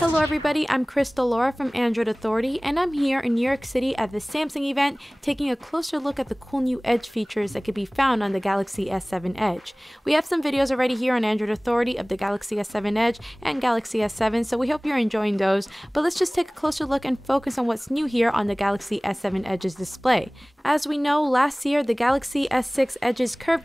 Hello everybody, I'm Krystal Lora from Android Authority and I'm here in New York City at the Samsung event taking a closer look at the cool new Edge features that could be found on the Galaxy S7 Edge. We have some videos already here on Android Authority of the Galaxy S7 Edge and Galaxy S7 so we hope you're enjoying those, but let's just take a closer look and focus on what's new here on the Galaxy S7 Edge's display. As we know, last year the Galaxy S6 Edge's curved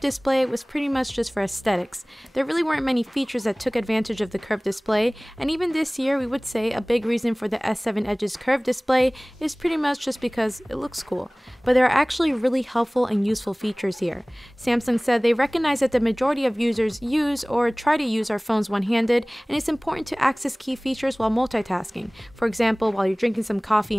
display was pretty much just for aesthetics. There really weren't many features that took advantage of the curved display, and even this year we would say a big reason for the S7 Edge's curved display is pretty much just because it looks cool. But there are actually really helpful and useful features here. Samsung said they recognize that the majority of users use or try to use our phones one-handed, and it's important to access key features while multitasking, for example while you're drinking some coffee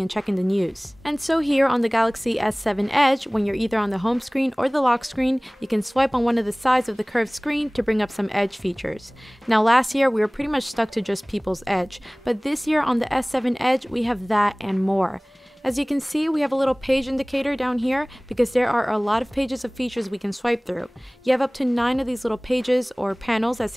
and checking the news. And so here on the Galaxy S7 Edge, when you're either on the home screen or the lock screen, you can swipe on one of the sides of the curved screen to bring up some Edge features. Now last year we were pretty much stuck to just People's Edge, but this year on the S7 Edge, we have that and more. As you can see, we have a little page indicator down here because there are a lot of pages of features we can swipe through. You have up to 9 of these little pages, or panels as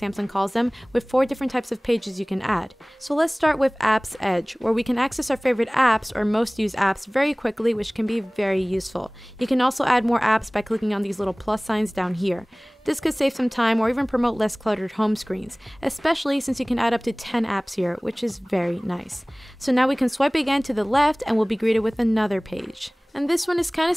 Samsung calls them, with 4 different types of pages you can add. So let's start with Apps Edge, where we can access our favorite apps or most used apps very quickly, which can be very useful. You can also add more apps by clicking on these little plus signs down here. This could save some time or even promote less cluttered home screens, especially since you can add up to 10 apps here, which is very nice. So now we can swipe again to the left and we'll be greeted with another page. And this one is kind of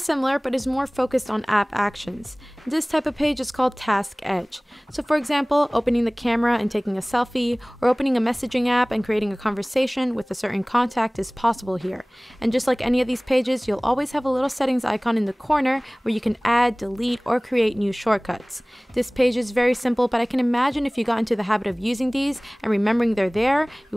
similar, but is more focused on app actions. This type of page is called Task Edge. So for example, opening the camera and taking a selfie, or opening a messaging app and creating a conversation with a certain contact is possible here. And just like any of these pages, you'll always have a little settings icon in the corner where you can add, delete, or create new shortcuts. This page is very simple, but I can imagine if you got into the habit of using these and remembering they're there, you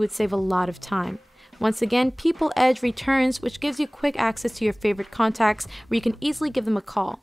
would save a lot of time. Once again, People Edge returns, which gives you quick access to your favorite contacts where you can easily give them a call.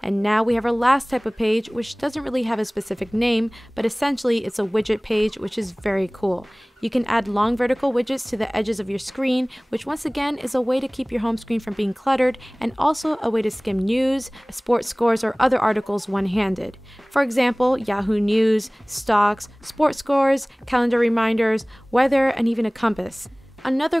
And now we have our last type of page, which doesn't really have a specific name, but essentially it's a widget page, which is very cool. You can add long vertical widgets to the edges of your screen, which once again is a way to keep your home screen from being cluttered, and also a way to skim news, sports scores, or other articles one-handed. For example, Yahoo News, stocks, sports scores, calendar reminders, weather, and even a compass. Another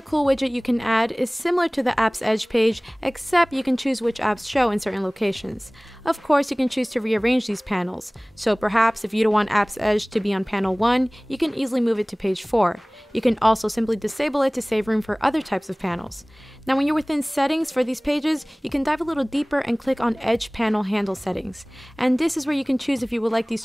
cool widget you can add is similar to the Apps Edge page, except you can choose which apps show in certain locations. Of course, you can choose to rearrange these panels. So perhaps if you don't want Apps Edge to be on panel 1, you can easily move it to page 4. You can also simply disable it to save room for other types of panels. Now when you're within settings for these pages, you can dive a little deeper and click on Edge panel handle settings. And this is where you can choose if you would like these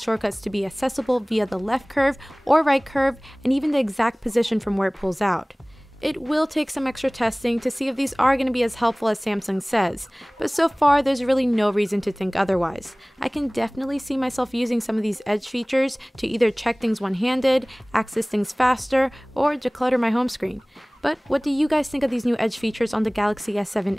shortcuts to be accessible via the left curve or right curve, and even the exact position from where it pulls out. It will take some extra testing to see if these are going to be as helpful as Samsung says, but so far there's really no reason to think otherwise. I can definitely see myself using some of these Edge features to either check things one-handed, access things faster, or declutter my home screen. But what do you guys think of these new Edge features on the Galaxy S7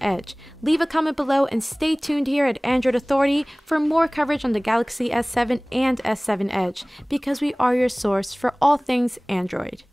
Edge? Leave a comment below and stay tuned here at Android Authority for more coverage on the Galaxy S7 and S7 Edge, because we are your source for all things Android.